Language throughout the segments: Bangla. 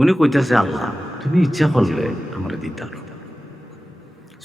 উনি কইতেছে, আল্লাহ, তুমি ইচ্ছা করলে আমার দিতে পারো।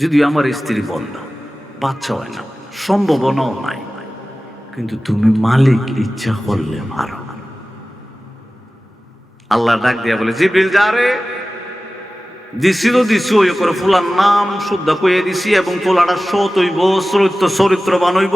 যদি আমার স্ত্রী বন্ধা, বাচ্চা হয় না, সম্ভাবনাও নাই, কিন্তু তুমি মালিক, ইচ্ছা করলে মারো। আল্লাহ ডাক দিয়া বলে, জিব্রিল, যা রে। দিছি তো দিছি, ওই করে ফুলার নাম শুদ্ধ কইয়ে দিছি এবং ফুলাটা সৎ হইব, চরিত্র, চরিত্রবান হইব,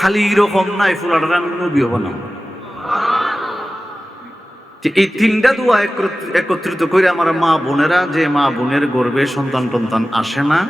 খালি এরকম নাই ফুলাটার আমি নবীও বানাবো। এই তিনটা দোয়া একত্র- একত্রিত করে আমার মা বোনেরা, যে মা বোনের গর্বে সন্তান টন্তান আসে না,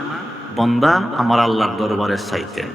বন্দা আমার আল্লাহর দরবারে চাইতেন।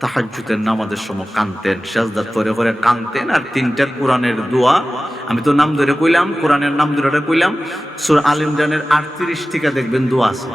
তাহাজ্জুদের নামাজের সময় কানতেন সাজদাত করে করে কানতেন, আর তিনটা কোরআনের দোয়া, আমি তো নাম ধরে কইলাম, কোরআনের নাম ধরে কইলাম, সুর আল ইমরানের আটত্রিশ টিকা দেখবেন দোয়া আছে।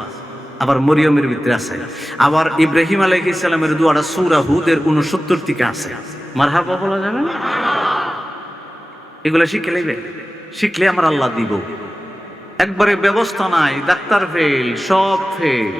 আবার মরিয়মের ভিতরে আছে। আবার ইব্রাহিম আলাইহিস সালামের দোয়াটা সূরা হুদের 69 টিকা আছে। মারহাবা বলা যাবে না? এগুলো শিখে নেবে? শিখলে আমার আল্লাহ দিব। একবারে ব্যবস্থা নাই, ডাক্তার ফেল সব ফেল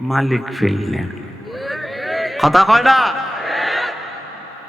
মালিক ফেল না। কথা হয় না?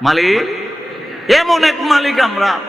মালিক? এমন এক মালিক আমরা।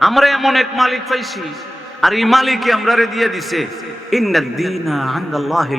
আমরা এমন এক মালিক পাইছি, আর এই মালিকই আমরা রে দিয়ে দিছে।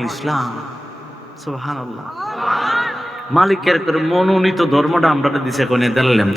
ইসলাম। সুবহানাল্লাহ। মালিকের করে মনোনীত ধর্মটা আমরা দিছে কোনে দিলাম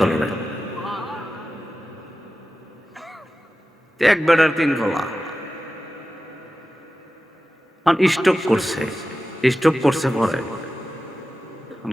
এক বেড়ার তিন কলা স্টক করছে স্টক করছে পরে।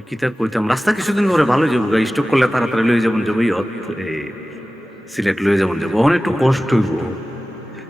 কি তার কইতাম, রাস্তা কিছুদিন পরে ভালো যাব স্টক করলে তাড়াতাড়ি লয়ে যাবেন যাব সিলেট লয়ে যাবেন যাব। অনেক একটু কষ্ট হইব।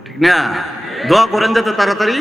ঠিক না? দোয়া করেন যাতে তাড়াতাড়ি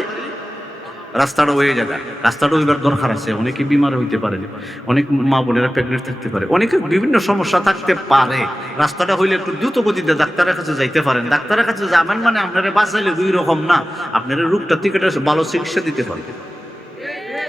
রাস্তাটা হয়ে যাবে। রাস্তাটা হইবার দরকার আছে। অনেকে বিমার হইতে পারে। অনেক মা বোনেরা প্রেগনেন্ট থাকতে পারে। অনেকে বিভিন্ন সমস্যা থাকতে পারে। রাস্তাটা হইলে একটু দ্রুত গতিতে ডাক্তারের কাছে যাইতে পারেন। ডাক্তারের কাছে যাবেন মানে আপনারা বাঁচাইলে দুই রকম না। আপনারা রোগটা থেকে ভালো চিকিৎসা দিতে পারবে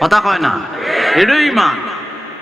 কথা কয় না? এটাই ইমান।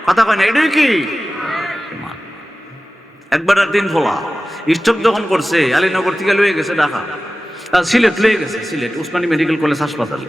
কথা কয় না? এটাই কি? একবার আর দিন ফোলা স্টক যখন করছে, আলীনগর থেকে লয়ে গেছে ঢাকা। সিলেট লয়ে গেছে, সিলেট। উসমানী মেডিকেল কলেজ হাসপাতাল।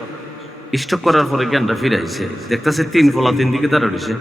স্টক করার পরে জ্ঞানটা ফিরাইছে দেখতেছে তিন ফোলা তিন দিকে দাঁড়া রয়েছে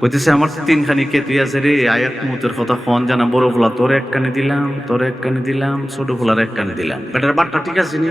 কইতেছে, আমার তিনখানি কেতুই আছে রে আয়াত মুতের কথা খন জানা, বড় ফোলা তোর এক কানে দিলাম, তোর এক কানে দিলাম, ছোট ফোলার এক কানে দিলাম। বেটার বাটটা ঠিক আছে নি?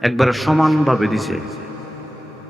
একবারে সমানভাবে দিছে।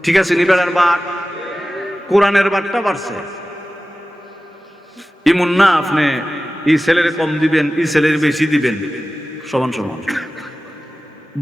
ঠিক আছে নি বেটার বাট? কোরআনের বাটটা বাড়ছে। ইমন না আপনি, ই ছেলের কম দিবেন, ই ছেলের বেশি দিবেন। সমান সমান।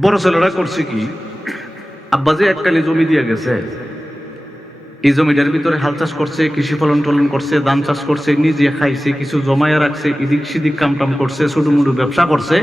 বড় ছেলেরা করছে কি? আব্বা যে এককালে জমি দিয়ে গেছে। এই জমিটার ভিতরে হাল চাষ করছে, কৃষি ফলন টলন করছে, ধান চাষ করছে, নিজে খাইছে, কিছু জমায়া রাখছে ইদিক সিদিক কাম টাম করছে ছোট মুটু ব্যবসা করছে।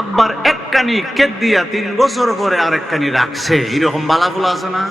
আব্বার এককানি কেট দিয়া তিন বছর পরে আর এককানি রাখছে। এরকম বালাফুলা আছে না?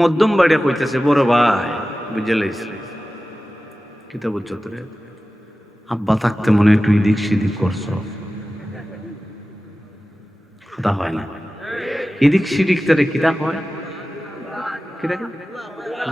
মধ্যম বাড়িয়া কইতেছে, বড় ভাই, বুঝে লাইছে। কিতা বুঝছ আব্বা থাকতে মনে হয় তুই দিক সিদিক করছ। কথা হয় না। এদিক সিদিক তারে কিতা হয়?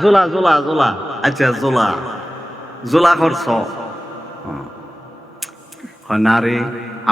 জোলা জোলা জোলা। আচ্ছা জোলা। জোলা করছ। না রে,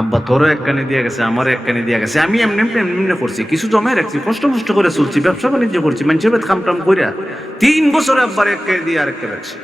আব্বা তোরও এক কানে দিয়ে গেছে, আমারও এক কানে দিয়ে গেছে। আমি এমনি এমনি করছি। কিছু জমায় রাখছি, কষ্ট কষ্ট করে চলছি, ব্যবসা বাণিজ্য করছি, মানুষের বেদ কাম টাম কইরা তিন বছর আব্বার এক কানে দিয়ে আরেকটা রাখছি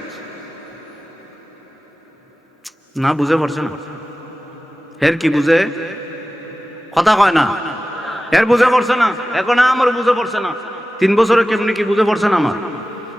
না, বুঝে পারছে না। হের কি বুঝে? কথা কয় না। এর বুঝে পড়ছে না। এখন আমার বুঝে পড়ছে না। তিন বছরে কেমনি কি বুঝে পড়ছে না আমার?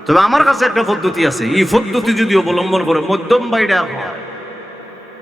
তবে আমার কাছে একটা পদ্ধতি আছে। এই পদ্ধতি যদি অবলম্বন করে, মধ্যম বাইরে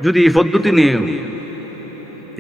যদি এই পদ্ধতি নিয়ে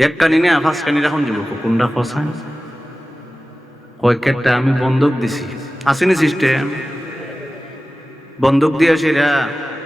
এক কানি নিয়ে, পাঁচ কানি রাখুন যাব কোনটা ফসায় কয়েকটা আমি বন্ধক দিছি। আসেনি সিস্টেম বন্ধক দিয়ে সেরা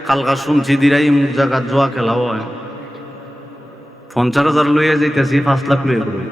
কালকা শুনছি দিরাই মুখ জায়গা জোয়া খেলা হয়। পঞ্চাশ হাজার লইয়া যাইতেছি, পাঁচ লাখ লইয়া করবে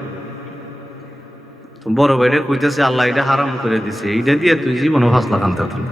বড় ভাইরে কইতেছে, আল্লাহ, এটা হারাম করে দিছে। এইটা দিয়ে তুই জীবনে লাখ আনতে পারত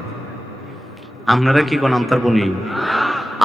আপনারা কি কোন আন্তার বনি?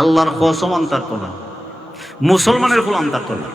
আল্লাহর কসম আন্তার কোন মুসলমানের কোন আন্তার তো না।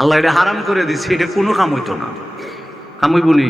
আল্লাহ, এটা হারাম করে দিছে, এটা কোনো কাম হইতো না। কাম হইব নি?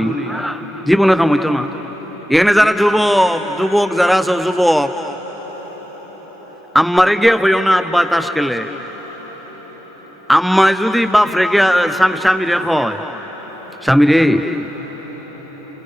জীবনে কাম হইতো না। এখানে যারা যুবক যুবক যারা আছো, যুবক, আম্মারে গিয়ে হইও না, আব্বা, তাস খেলে। আম্মা যদি বাপ রেখে স্বামী স্বামী রে হয় স্বামী রে,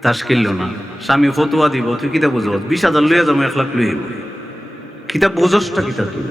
তাস খেললো না। স্বামী ফতুয়া দিব, তুই কিতা বুঝব? বিশ হাজার লইয়া যাব, এক লাখ লইয়া কিতাব বুঝসটা কিতা তুই?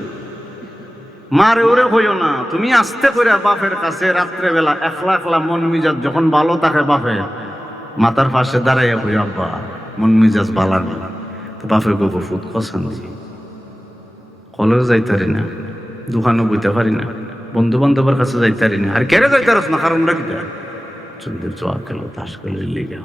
মারে ওরে হইও না, তুমি আস্তে করে বাপের কাছে রাত্রে বেলা একলা একলা মন মিজাজ যখন ভালো থাকে বাপে মাতার পাশে দাঁড়াইয়া হই আব্বা, মন মিজাজ বালা না। তো বাপে গোবর ফুট কসান দি কলেজ যাইতারি না, দোকানও বইতে পারি না বন্ধু বান্ধবের কাছে যাইতারি না। আর কেড়ে যাইতারস না? কারণ রাখি চন্দ্রের জোয়া খেলো, তাস খেলো লেগে।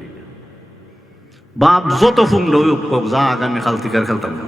বাপ যত ফুংলো কক যা আগামী কাল থেকে আর খেলতাম না।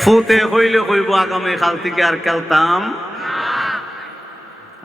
ফুতে হইলে হইব আগামী কাল থেকে আর খেলতাম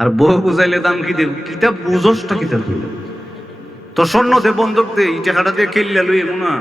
আর বউ বুঝাইলে দাম কি দেব? কিতাব বুঝসটা কিতাব হইল। তো স্বর্ণ দে বন্ধক দে ইটা খাটা দিয়ে খেললে লই এমন না।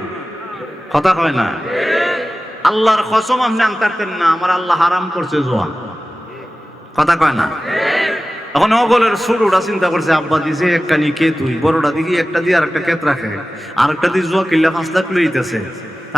কথা হয় না? আল্লাহর কসম আপনি আনতারতেন না, আমার আল্লাহ হারাম করছে জোয়া কথা কয় না? এখন অগলের শুরুটা চিন্তা করছে, আব্বা দিছে একটা নি কে তুই? বড়টা দিকে একটা দিয়ে আর একটা কেত রাখে। আর একটা দিয়ে জোয়া কিল্লা পাঁচ লাখ লইতেছে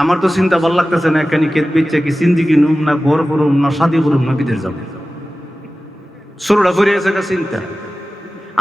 আমার তো চিন্তা ভালো লাগতেছে না একটা নি কেত বেচছে কি সিন্দি কিনুম না ঘর করুম না শাদি করুম না বিদেশ যাব? শুরুটা করে আছে একটা চিন্তা।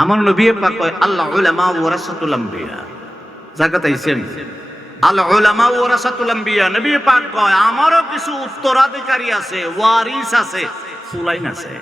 আমার নবী পাক কয়, আল্লাহ উলামা ওয়ারাসাতুল আম্বিয়া। জায়গা তাইছি আমি আল্লাহ উলামা ওয়ারাসাতুল আম্বিয়া। নবী পাক কয়, আমারও কিছু উত্তরাধিকারী আছে, ওয়ারিস আছে, ফুলাইন আছে।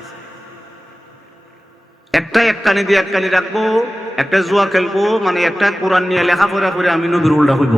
একটা এক কানি দিয়ে এক কানি রাখব, একটা জুয়া খেলব মানে একটা কোরআন নিয়ে লেখাপড়া করে আমি নবীর উল্টা হইব।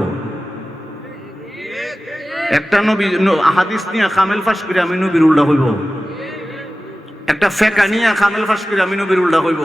একটা নবী হাদিস নিয়ে খামেল ফাঁস করে আমি নবীর উল্টা হইব। একটা ফেকা নিয়ে খামেল ফাঁস করে আমি নবীর উল্টা হইব।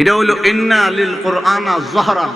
এটা হইল ইন্না লিল কোরআনা জহরান।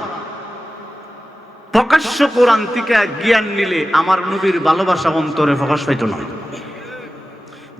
প্রকাশ্য কোরআন থেকে জ্ঞান নিলে আমার নবীর ভালোবাসা অন্তরে প্রকাশ পাইতো না।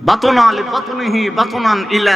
বাতনা আলি বাতনিহি বাতনান ইলা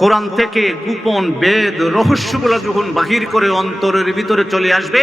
কোরআন থেকে গোপন বেদ, রহস্যগুলো যখন বাহির করে অন্তরের ভিতরে চলে আসবে,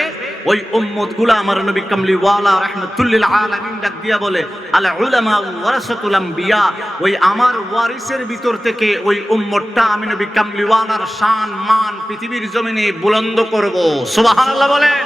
ওই উম্মতগুলা আমার নবী কামলি ওয়ালা রাহমাতুল্লিল আলামিন ডাক দিয়া বলে, আলা উলামা ওয়ারাসাতুল আম্বিয়া ওই আমার ওয়ারিসের ভিতর থেকে ওই উম্মতটা আমি নবী কামলি ওয়ালার শান, মান পৃথিবীর জমিনে বুলন্দ করব। সুবহানাল্লাহ বলেন।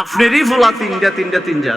আপনারই ফোলা তিনটা তিনটা তিনটা।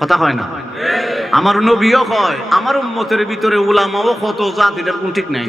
কথা হয় না? আমার নবীও হয় আমার উম্মতের ভিতরে উলামাও কত জাত এটার কোন ঠিক নাই?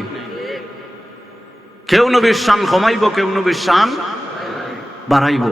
কেউ নবীর শান কমাইব, কেউ নবীর শান বাড়াইব।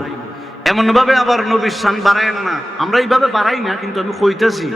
এমন ভাবে আবার নবীর শান বাড়ায় না। আমরা এইভাবে বাড়াই না, কিন্তু আমি কইতেছি,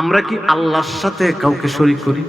আমরা কি আল্লাহর সাথে কাউকে শরিক করি?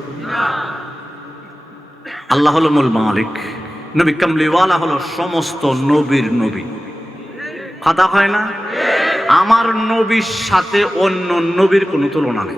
আল্লাহ হলো মূল মালিক, নবী কামলিওয়ালা হলো সমস্ত নবীর নবী। কথা হয় না? আমার নবীর সাথে অন্য নবীর কোনো তুলনা নেই।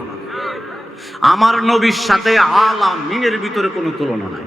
আমার নবীর সাথে আলামিনের ভিতরে কোনো তুলনা নাই।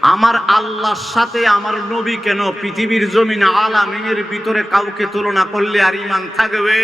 আমার আল্লাহর সাথে আমার নবী কেন পৃথিবীর জমিন আলামিনের ভিতরে কাউকে তুলনা করলে আর ইমান থাকবে?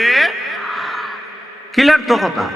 ক্লিয়ার তো কথা?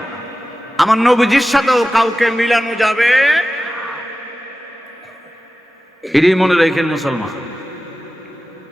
আমার নবীজির সাথেও কাউকে মিলানো যাবে? এরই মনে রেখেন মুসলমান।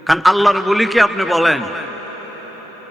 কারণ আল্লাহর বলি কি আপনি বলেন?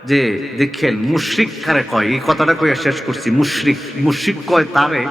যে দেখেন, মুশরিক কারে কয়? এই কথাটা কইয়া শেষ করছি। মুশরিক মুশরিক কয় তারে,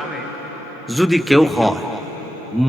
যদি কেউ হয়,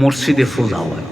মসজিদে পূজা হয়,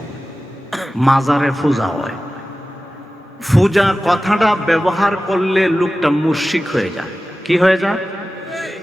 মাজারে পূজা হয় পূজা কথাটা ব্যবহার করলে লোকটা মুশরিক হয়ে যায়। কি হয়ে যায়?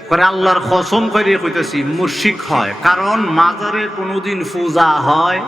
করে আল্লাহর কসম করে কইতেছি, মুশরিক হয়। কারণ মাজারে কোনোদিন পূজা হয়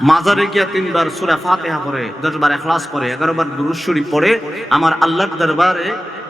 মাজারে গিয়া তিনবার সুরা ফাতেহা পড়ে দশবার এখলাস পড়ে এগারো বার দুরুদ শরীফ পড়ে আমার আল্লাহর দরবারে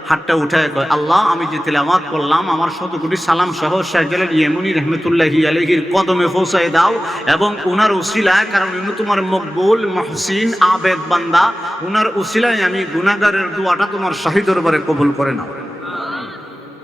হাতটা উঠায় কয় আল্লাহ আমি যে তেলাওয়াত করলাম আমার শত কোটি সালাম সহ শাহজালাল ইয়েমুনি রহমতুল্লাহি আলাইহির কদমে পৌঁছায় দাও এবং উনার উসিলায় কারণ উনি তোমার মকবুল মহসিন আবেদ বান্দা উনার উসিলায় আমি গুনাগারের দোয়াটা তোমার শাহী দরবারে কবুল করে নাও।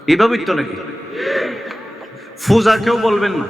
এভাবেই তো নাকি? ফুজা কেউ বলবেন না।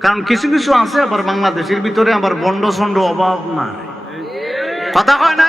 কারণ কিছু কিছু আছে আবার বাংলাদেশের ভিতরে আবার বন্ড সন্ড অভাব নাই। কথা হয় না?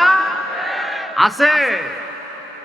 আছে।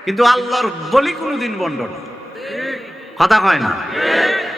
কিন্তু আল্লাহর বলি কোনোদিন বন্ড না। কথা হয় না?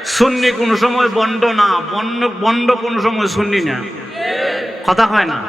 সুন্নি কোনো সময় বন্ড না বন্ড বন্ড কোনো সময় সুন্নি না। কথা হয় না?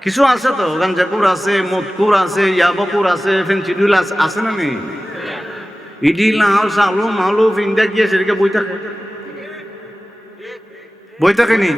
কিছু আছে তো? গাঞ্জাকুর আছে মদকুর আছে ইয়াবকুর আছে ফেন্সিডুল আছে আছে না নেই? ইডি, লাল সালু মালু ফিন্দা গিয়ে সেদিকে বই থাকে বই থাকে নি?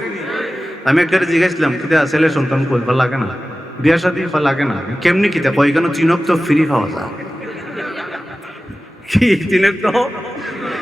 আমি একটা জিজ্ঞাসলাম, কিতা, ছেলে সন্তান কইবা লাগে না? বিয়া শাদি বা লাগে না। কেমনি কিতা? কই কেন চিনক তো ফ্রি পাওয়া যায়? কি চিনক তো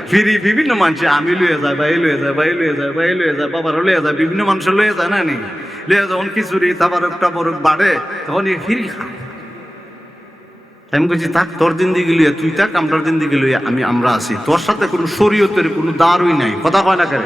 ফ্রি বিভিন্ন মানুষ আমি লইয়া যায়, ভাই লইয়া যায়, ভাই লইয়া যায়, ভাই লইয়া যায় বাবার লইয়া যায়, বিভিন্ন মানুষ লইয়া যায় না নি? লইয়া যখন খিচুড়ি একটা বরফ বাড়ে তখন ফ্রি খায়। আমি বলছি থাক, তোর দিন দিকে লইয়া, তুই থাক, আমরার দিন দিকে লইয়া আমি, আমরা আছি। তোর সাথে কোনো শরীয়তের কোনো দারুই নাই। কথা কয় না কেন?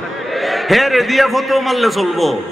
হে রে দিয়া ফটো মারলে চলবো?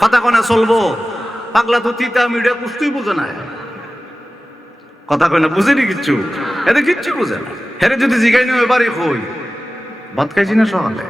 কথা কয় না চলবো? পাগলা তো তিতা মিডিয়া কুস্তুই বুঝে না। কথা কয় না বুঝেনি কিচ্ছু? এতে কিচ্ছু বুঝে না। হেরে যদি জিগাই নিও এবারই কই? ভাত খাইছি না সকালে?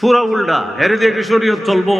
পুরা উল্টা। হেরে দিয়ে কি শরীয়ত চলবো?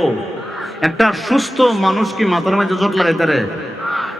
একটা সুস্থ মানুষ কি মাথার মাঝে জট লাগাইতে রে?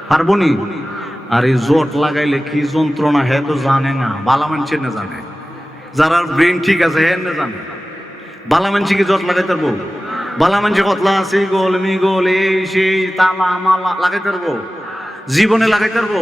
পারব নি? আর এই জট লাগাইলে কি যন্ত্রণা? হে তো জানে না। বালা মানুষের না জানে। যারা ব্রেন ঠিক আছে হে না জানে। বালা মানুষ কি জট লাগাইতে পারব? বালা মানুষ কতলা আছে? গোল মি গোল এই, সেই, তালা, মালা লাগাইতে পারব? জীবনে লাগাইতে পারব?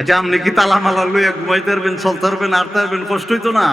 আচ্ছা আপনি কি তালা, মালা লইয়া ঘুমাইতে পারবেন, চলতে পারবেন আরতে পারবেন? কষ্টই তো না।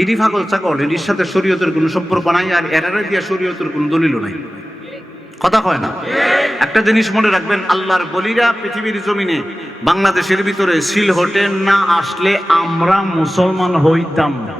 এডি ফাগল চাকল এডির সাথে শরীয়তের কোনো সম্পর্ক নাই আর এরারে দিয়া শরীয়তের কোনো দলিল নাই। কথা কয় না? একটা জিনিস মনে রাখবেন, আল্লাহর বলিরা পৃথিবীর জমিনে বাংলাদেশের ভিতরে সিল হোটেল না আসলে আমরা মুসলমান হইতাম না।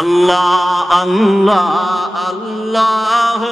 আল্লাহ আল্লাহ আল্লাহ।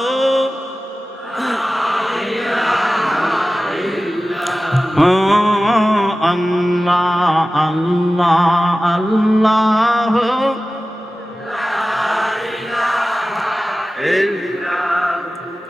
আল্লাহ আল্লাহ আল্লাহ।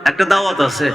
একটা দাওয়াত আছে।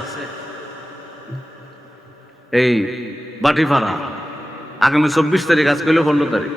এই বাটিপাড়া। আগামী চব্বিশ তারিখ আজ করলে পনেরো তারিখ।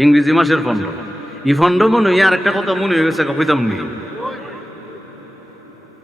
ইংরেজি মাসের পনেরো। ই ফন্ড মনে হয় আর একটা কথা মনে হয়ে গেছে, কইতাম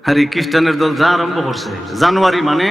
আরে, খ্রিস্টানের দল যা আরম্ভ করছে, জানুয়ারি মানে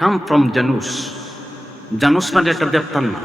কাম ফ্রম জানুস জানুস মানে একটা দেবতার নাম।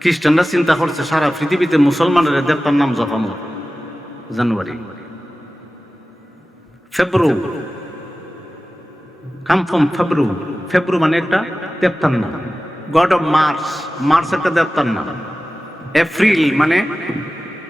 খ্রিস্টানরা চিন্তা করছে, সারা পৃথিবীতে মুসলমানের দেবতার নাম জফামত জানুয়ারি। ফেব্রুয়ারি কাম ফ্রম ফেব্রুয়ারি ফেব্রুয়ারি মানে একটা দেবতার নাম। গড অফ মার্চ মার্চ একটা দেবতার নাম। এপ্রিল মানে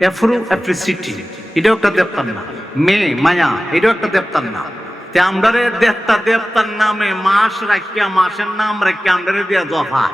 এফ্রু এপ্রিসিটি, এটাও একটা দেবতার নাম। মে, মায়া, এটাও একটা দেবতার নাম। তে আমরারে দেবতা, দেবতার নামে মাস রাখিয়া, মাসের নাম রাখিয়া আমরারে দিয়া জফা।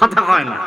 কথা কয় না।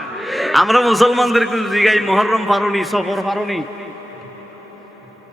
আমরা মুসলমানদের কিন্তু জিগাই, মহরম পারনি, সফর পারনি।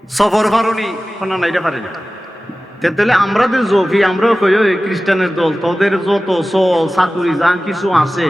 সফর পারনি না, এটা পারে না। তাহলে আমরা যে জফি, আমরাও কই, ওই খ্রিস্টানের দল, তোদের যত সল চাকুরি যা কিছু আছে,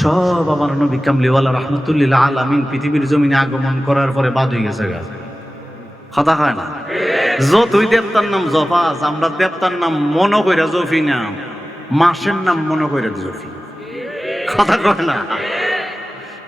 সব আমার নবী কামলিওয়ালা রহমতুল্লিল্লাহ আলামিন পৃথিবীর জমিনে আগমন করার পরে বাদ হয়ে গেছে গা। কথা হয় না? যতই দেবতার নাম জফাস, আমরা দেবতার নাম মনে কইরা জফি নাম মাসের নাম মনে কইরা জফি। কথা কয় না?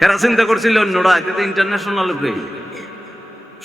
এরা চিন্তা করছিল অন্যরা, এতে ইন্টারন্যাশনাল ব্রেন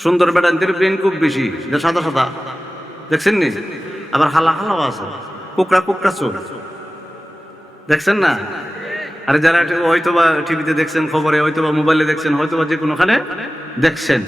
সুন্দর বেড়ান্তির ব্রেন খুব বেশি সাদা সাদা। দেখছেন নি? আবার হালা হালাও আছে। কুকড়া কুকরা চোখ। দেখছেন না? আরে যারা হয়তো বা টিভিতে দেখছেন, খবরে হয়তো বা মোবাইলে দেখছেন, হয়তোবা যে কোনোখানে দেখছেন।